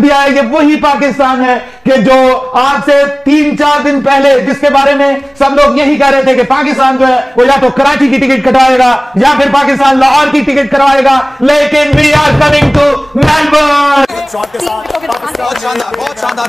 दिया है ये वही पाकिस्तान है कि जो आज से तीन, चार दिन पहले जिसके बारे में सब लोग यही कह रहे थे कि पाकिस्तान जो है, वो या तो कराची की टिकट कटवाएगा, या फिर पाकिस्तान लाहौर की टिकट करवाएगा। लेकिन we are coming to Melbourne shot के साथ बहुत शानदार बहुत शानदार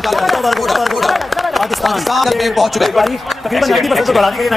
पाकिस्तान में पहुँच चुके तकरीबन 90% से बढ़ा दी गई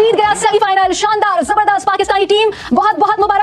जीत गया सेमीफाइनल, शानदार, ज़बरदस्त पाकिस्तानी टीम बहुत बहुत मुबारक।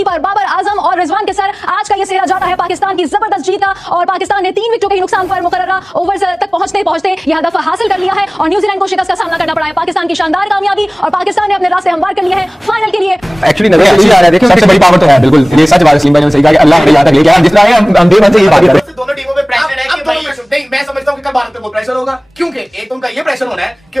हो कारकर्दगी पर बाबर आज़म और रिजवान के सर आज का ये सेहरा जाता है पाकिस्तान की ज़बरदस्त जीत का और पाकिस्तान ने तीन विकेटों के नुकसान पर मुकर्रा ओवर तक पहुँचते पहुँचते यह हदफ हासिल कर लिया है और न्यूजीलैंड को शिकस्त का सामना करना पड़ा है। पाकिस्तान की शानदार कामयाबी और पाकिस्तान ने अपने रास्ते हमवार कर लिए हैं फाइनल के लिए। एक्चुअली नज़र यही आ रहा है। देखिए सबसे बड़ी पावर तो है बिल्कुल। ये सच बात सीम भाई ने सही कहा कि अल्लाह हमें यहाँ हम जितना आए हम से ये बात कर रहे। हैं दोनों टीमों पे प्रेशर है कि भाई नहीं मैं समझता हूँ कि कल भारत पे बहुत प्रेशर होगा। क्योंकि एक तो उनका ये प्रेशर होना है कि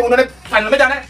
उन्होंने फाइनल में जाना है।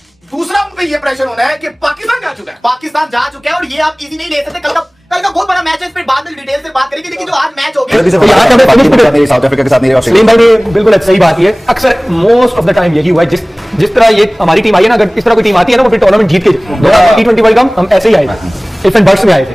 पे ये प्रेशर होना है कि पाकिस्तान जा चुका है। पाकिस्तान जा चुका है और ये आप इजी नहीं ले सकते। कल का कल का बहुत बड़ा मैच है इस पे बाद में डिटेल से बात करेंगे। लेकिन जो आज मैच हो गया साउथ अफ्रीका के साथ मेरे सलीम भाई बिल्कुल सही बात है अक्सर मोस्ट ऑफ़ द टाइम यही हुआ है। जिस जिस तरह ये हमारी टीम आई है ना अगर इस तरह कोई टीम आती है ना वो फिर टूर्नामेंट जीत के टी ट्वेंटी वर्ल्ड कप हम ऐसे ही आए थे। इफ़ एंड बर्ड्स में आए थे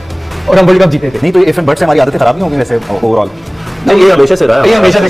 और हम वर्ल्ड कप जीते थे। नहीं तो ये एफएन बट से हमारी आदतें खराब नहीं होंगी वैसे ओवरऑल नहीं ये हमेशा से रहा है। हमेशा से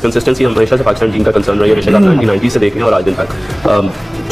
कंसिस्टेंसी हमेशा से पाकिस्तान टीम का कंसर्न रही है। से देखें और आज दिन तक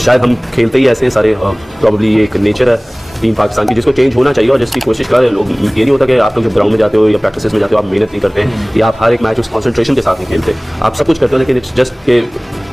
शायद हम खेलते ही ऐसे सारे प्रॉब्ली ये एक नेचर है टीम पाकिस्तान की जिसको चेंज होना चाहिए और जिसकी कोशिश कर रहे हैं लोग। ये नहीं होता कि आप लोग जब ग्राउंड में जाते हो या प्रैक्टिस में जाते हो आप मेहनत नहीं करते या आप हर एक मैच उस कॉन्सेंट्रेशन के साथ नहीं खेलते। आप सब कुछ करते हो लेकिन इट्स जस्ट के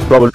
प्रॉब्लम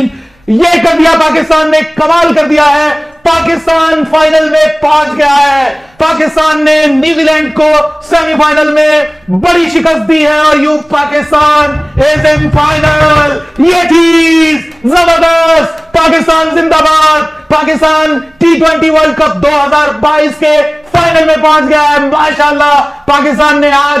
अच्छो नाजरीन ये कर दिया पाकिस्तान ने कमाल कर दिया है। पाकिस्तान फाइनल में पहुँच गया है। पाकिस्तान ने न्यूजीलैंड को सेमीफाइनल में बड़ी शिकस्त दी है और you Pakistan is in final ये चीज़ ज़बरदस्त। पाकिस्तान जिंदाबाद। Pakistan T twenty world cup 2022 के फाइनल में पहुँच गया है। माशाल्लाह। पाकिस्तान ने आज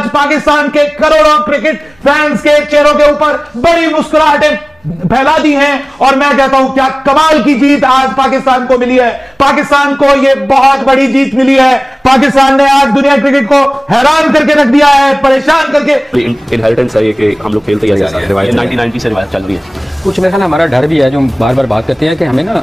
पाकिस्तान के करोड़ों क्रिकेट फैंस के चेहरों के ऊपर बड़ी मुस्कुराहटें फैला दी हैं और मैं कहता हूँ क्या कमाल की जीत आज पाकिस्तान को मिली है। पाकिस्तान को यह बहुत बड़ी जीत मिली है। पाकिस्तान ने आज दुनिया क्रिकेट को हैरान करके रख दिया है परेशान करके। इनहेरिटेंस है कि हम लोग खेलते ही है। कुछ मेरे ख्याल हमारा डर भी है जो हम बार बार बात करते हैं कि हमें ना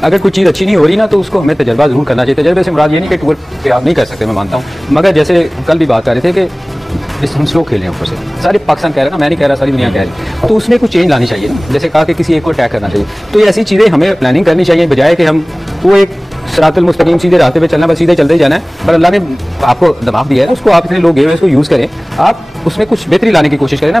अगर कोई चीज़ अच्छी नहीं हो रही ना तो उसको हमें तजर्बा ज़रूर करना चाहिए। तजर्बे से मुराद ये नहीं कि टूर पे आप नहीं कर सकते मैं मानता हूँ। मगर जैसे कल भी बात कर रहे थे कि इस हम स्लो खेल रहे हैं ऊपर से। सारे पाकिस्तान कह रहे है ना मैं नहीं कह रहा सारी दुनिया कह रही तो उसमें कुछ चेंज लानी चाहिए ना। जैसे कहा कि किसी एक को अटैक करना चाहिए। तो ये ऐसी चीज़ें हमें प्लानिंग करनी चाहिए बजाय कि हम वो एक सरातल मुस्तकीम सीधे रास्ते पे चलना बस सीधे चलते जाना है। पर अल्लाह ने आपको दबाव दिया है उसको आप इतने लोग गए हैं, उसको यूज़ करें। आप उसमें कुछ बेहतरी लाने की कोशिश करें ना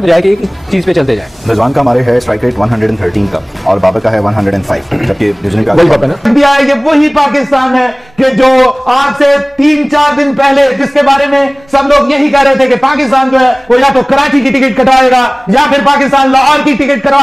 बजाय कि एक चीज़ पे चलते जाए। रिजवान का हमारे है स्ट्राइक रेट 113 का और बाबर का है 105 जबकि न्यूजीलैंड का वर्ल्ड कप है ना। बीआई ये वही पाकिस्तान है कि जो आज से तीन चार दिन पहले जिसके बारे में सब लोग यही कह रहे थे कि पाकिस्तान जो है वो या तो कराची की टिकट कटवाएगा या फिर पाकिस्तान लाहौर की टिकट करवाएगा